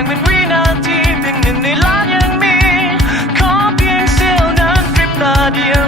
งเป็นวินาทีเพียงหนึ่งในล้านยังมี ขอเพียงเสี้ยวนั้นพริบตาเดียว